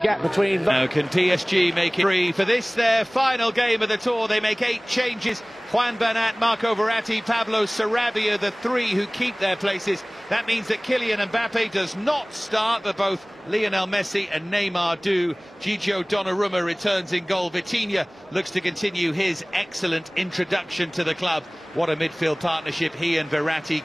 gap between. Now can PSG make it three for this their final game of the tour? They make eight changes. Juan Bernat, Marco Verratti, Pablo Sarabia, the three who keep their places. That means that Kylian Mbappe does not start, but both Lionel Messi and Neymar do. Gigio Donnarumma returns in goal. Vitinha looks to continue his excellent introduction to the club. What a midfield partnership he and Verratti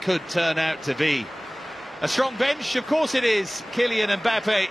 could turn out to be. A strong bench, of course it is. Kylian Mbappe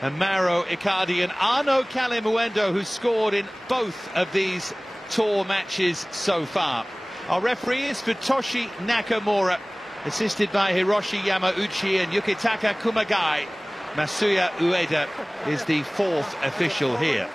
and Mauro Icardi and Arnaud Kalimuendo who scored in both of these tour matches so far. Our referee is Futoshi Nakamura, assisted by Hiroshi Yamauchi and Yukitaka Kumagai. Masuya Ueda is the fourth official here.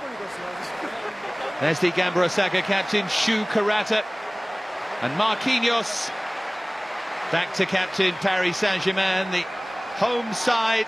There's the Gamba Osaka captain, Shu Kurata. And Marquinhos back to captain Paris Saint-Germain, the home side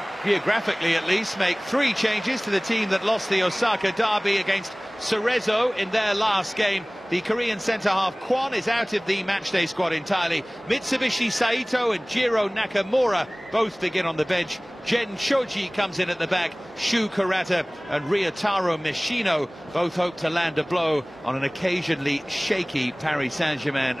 geographically at least, make three changes to the team that lost the Osaka derby against Cerezo in their last game. The Korean centre-half Kwon is out of the matchday squad entirely. Mitsuki Saito and Jiro Nakamura both begin on the bench. Gen Shoji comes in at the back. Shu Kurata and Ryotaro Meshino both hope to land a blow on an occasionally shaky Paris Saint-Germain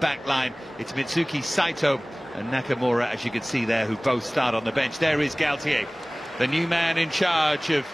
backline. It's Mitsuki Saito and Nakamura, as you can see there, who both start on the bench. There is Galtier, the new man in charge of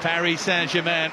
Paris Saint-Germain.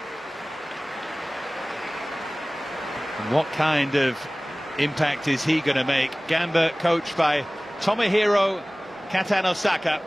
And what kind of impact is he going to make? Gamba coached by Tomohiro Katanosaka.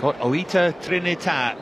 Got Oita Trinita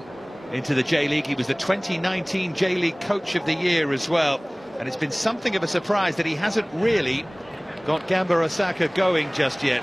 into the J-League. He was the 2019 J-League Coach of the Year as well. And it's been something of a surprise that he hasn't really got Gamba Osaka going just yet.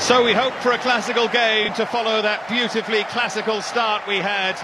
So we hope for a classical game to follow that beautifully classical start we had.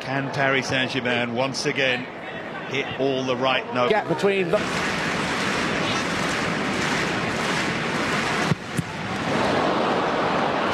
Can Paris Saint-Germain once again hit all the right notes? Gap between.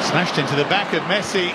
Smashed into the back of Messi.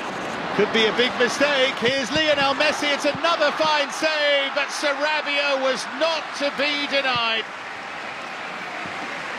Could be a big mistake. Here's Lionel Messi. It's another fine save, but Sarabia was not to be denied.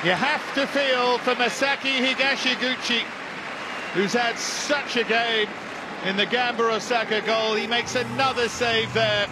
You have to feel for Masaki Higashiguchi, who's had such a game in the Gamba Osaka goal. He makes another save there.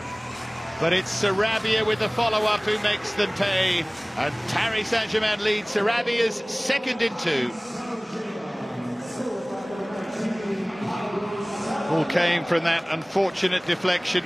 But it's Sarabia with the follow-up who makes them pay. And Paris Saint-Germain leads Sarabia's second in two. All came from that unfortunate deflection.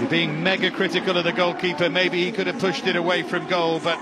You're being mega critical of the goalkeeper. Maybe he could have pushed it away from goal, but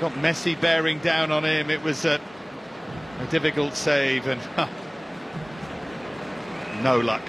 got Messi bearing down on him. It was a, a difficult save and huh, no luck.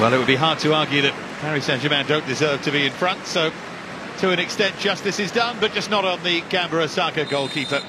Well, it would be hard to argue that Paris Saint-Germain don't deserve to be in front, so to an extent justice is done, but just not on the Gamba Osaka goalkeeper.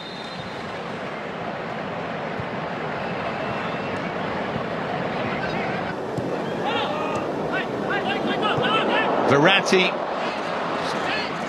Verratti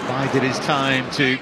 bided his time to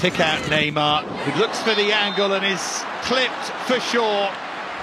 pick out Neymar, who looks for the angle and is clipped for sure.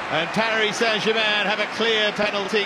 And Paris Saint-Germain have a clear penalty.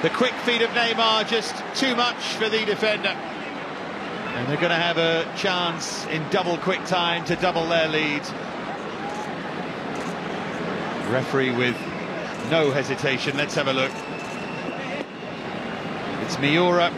The quick feet of Neymar just too much for the defender. And they're going to have a chance in double quick time to double their lead. Referee with no hesitation. Let's have a look. It's Miura,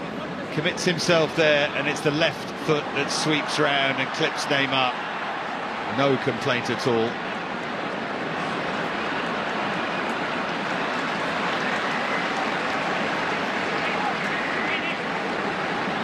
commits himself there, and it's the left foot that sweeps round and clips Neymar. No complaint at all.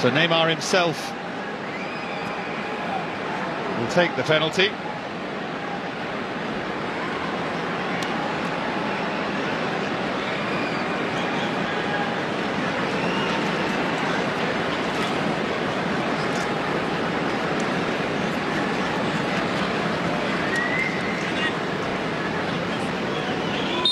So Neymar himself will take the penalty.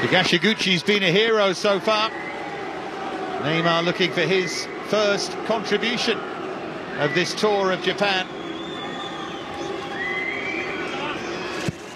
Higashiguchi's been a hero so far. Neymar looking for his first contribution of this tour of Japan.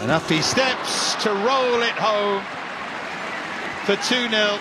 And up he steps to roll it home for 2-0.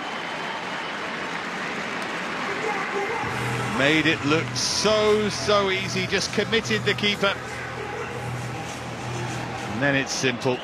Made it look so, so easy, just committed the keeper. And then it's simple.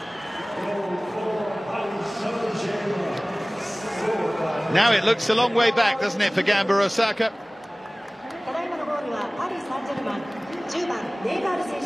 Now it looks a long way back, doesn't it, for Gamba Osaka?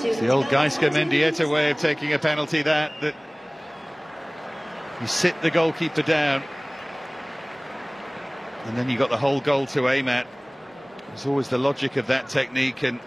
It's the old Gaizka Mendieta way of taking a penalty, that, that you sit the goalkeeper down and then you got the whole goal to aim at. There's always the logic of that technique, and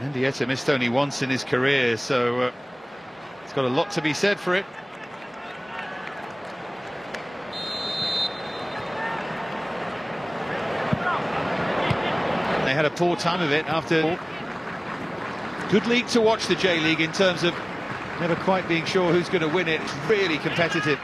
Mendieta missed only once in his career, so uh, it's got a lot to be said for it. Had a poor time of it after. Good league to watch the J League in terms of never quite being sure who's going to win it. It's really competitive,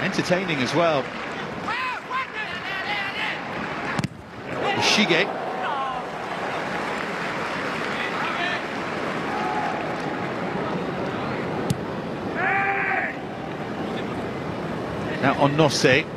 entertaining as well. Shige. Now on Nose.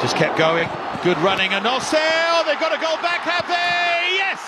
Just kept going. Good running, and Nose. Oh, they've got a goal back, have they? Yes!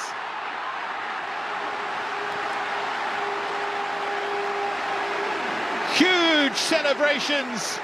Huge celebrations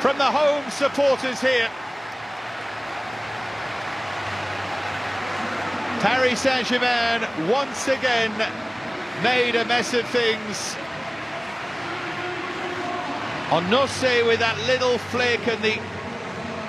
from the home supporters here. Paris Saint-Germain once again made a mess of things. On with that little flick and the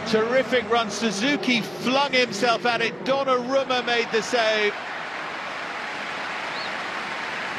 Terrific run. Suzuki flung himself at it. Donnarumma made the save.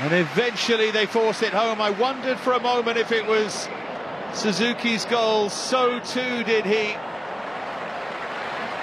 And eventually they force it home. I wondered for a moment if it was Suzuki's goal. So too did he.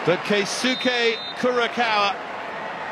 But Keisuke Kurokawa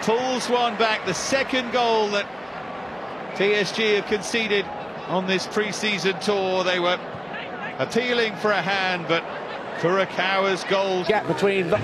pulls one back. The second goal that PSG have conceded on this pre-season tour. They were appealing for a hand, but Kurokawa's goal. Gap between the...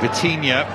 Vitinha.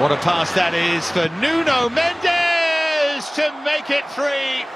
What a pass that is for Nuno Mendes to make it three.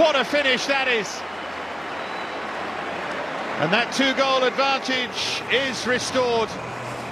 What a finish that is. And that two-goal advantage is restored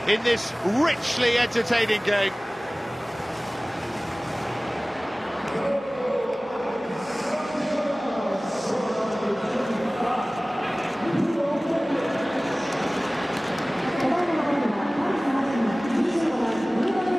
in this richly entertaining game.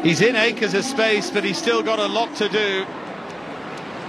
He's in acres of space, but he's still got a lot to do.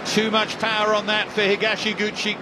Too much power on that for Higashiguchi.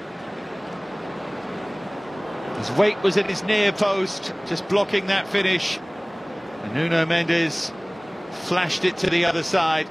His weight was at his near post, just blocking that finish. And Nuno Mendes flashed it to the other side.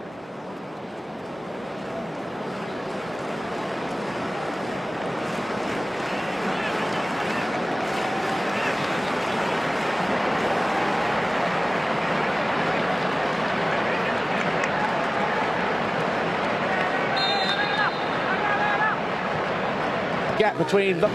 Gap between them.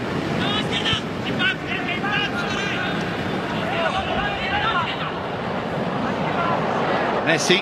Messi.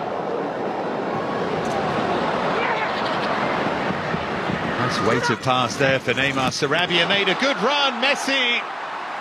Nice weighted pass there for Neymar. Sarabia made a good run. Messi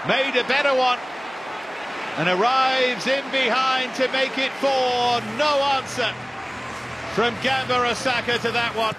made a better one. And arrives in behind to make it four. No answer from Gamba Osaka to that one.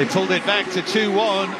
They pulled it back to 2-1.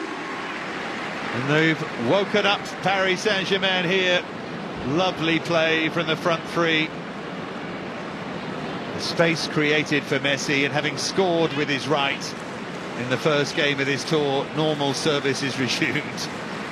And they've woken up Paris Saint-Germain here. Lovely play from the front three. The space created for Messi and having scored with his right in the first game of this tour, normal service is resumed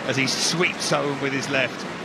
as he sweeps home with his left.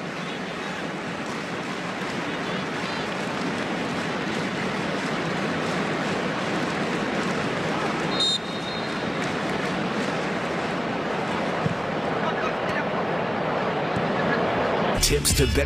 To bet.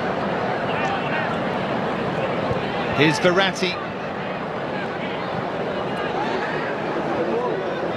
Here's Verratti.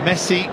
Messi.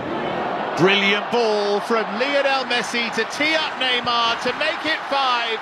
Brilliant ball from Lionel Messi to tee up Neymar to make it five.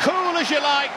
Cool as you like.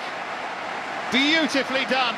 Beautifully done.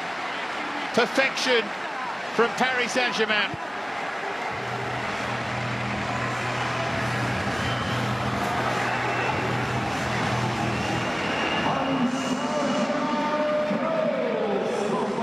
Perfection from Paris Saint-Germain.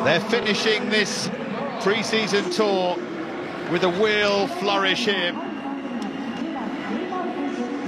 They're finishing this pre-season tour with a real flourish here.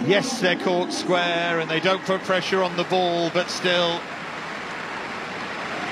Yes, they're caught square and they don't put pressure on the ball, but still,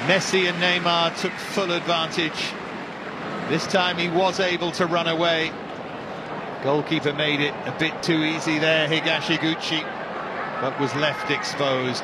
Messi and Neymar took full advantage. This time he was able to run away. Goalkeeper made it a bit too easy there, Higashiguchi, but was left exposed.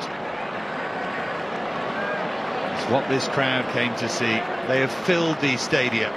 What this crowd came to see. They have filled the stadium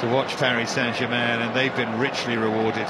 to watch Paris Saint-Germain and they've been richly rewarded.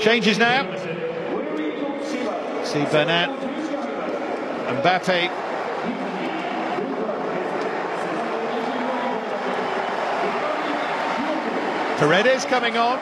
Changes now. See Bernat, Mbappe. Paredes coming on.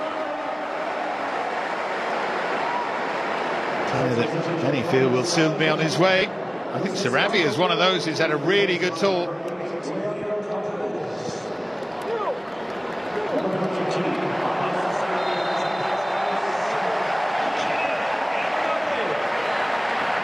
Tell you that Kenny Field will soon be on his way. I think Sarabia is one of those who's had a really good tour.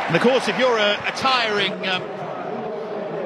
And of course, if you're a, a tiring um,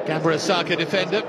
Gamba Osaka defender,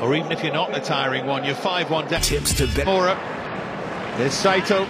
or even if you're not a tiring one, you're 5-1 down. Tips to bet. Mora. There's Saito.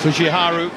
Fushiharu.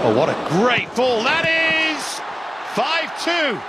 Oh, what a great ball that is! 5-2.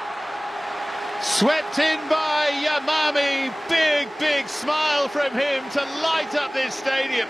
Swept in by Yamami. Big, big smile from him to light up this stadium.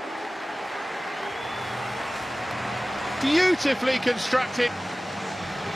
Beautifully constructed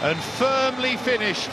and firmly finished.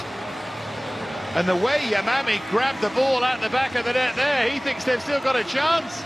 And the way Yamami grabbed the ball out the back of the net there, he thinks they've still got a chance.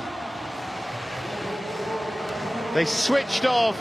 They switched off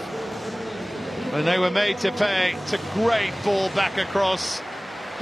and they were made to pay. It's a great ball back across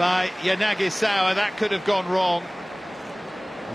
by Yanagisawa. That could have gone wrong.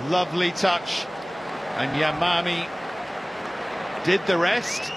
Lovely touch. And Yamami did the rest.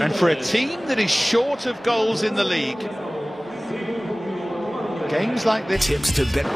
And for a team that is short of goals in the league, games like this... Tips to bet.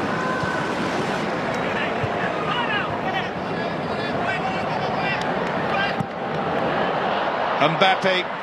Mbappe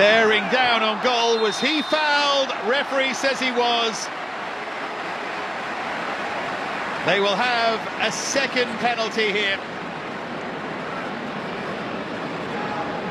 bearing down on goal. Was he fouled? Referee says he was. They will have a second penalty here.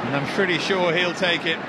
And I'm pretty sure he'll take it.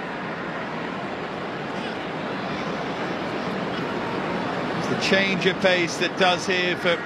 It's the change of pace that does here for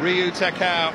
Ryu Takao.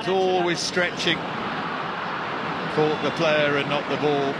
It's always stretching caught the player and not the ball.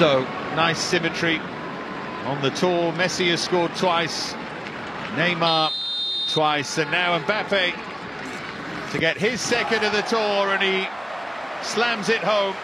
So, nice symmetry on the tour. Messi has scored twice, Neymar twice, and now Mbappe to get his second of the tour, and he slams it home.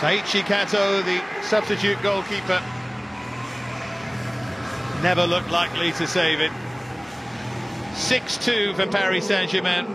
Taichi Kato, the substitute goalkeeper, never looked likely to save it. 6-2 for Paris Saint-Germain,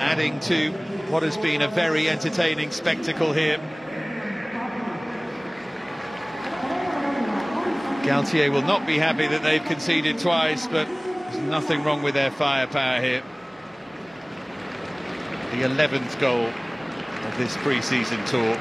adding to what has been a very entertaining spectacle here. Galtier will not be happy that they've conceded twice, but there's nothing wrong with their firepower here. The 11th goal of this pre-season tour.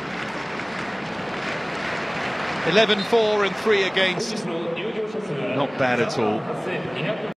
11-4 and 3 against. Not bad at all.